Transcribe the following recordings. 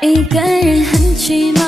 一个人很寂寞，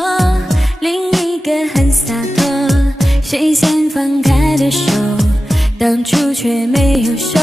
另一个很洒脱。谁先放开的手，当初却没有说。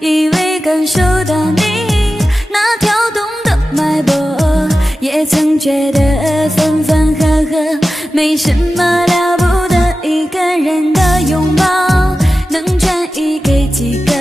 以为感受到你那跳动的脉搏，也曾觉得分分合合没什么了不得。一个人的拥抱，能转移给几个？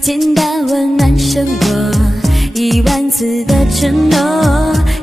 简单温暖生活，次的承诺，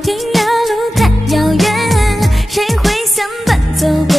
天涯路太遥远，谁会相伴走过？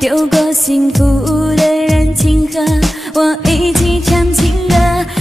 有过幸福的人，请和我一起唱情歌。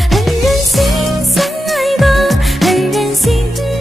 很任性，曾爱过，很任性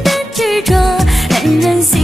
的执着，很任性。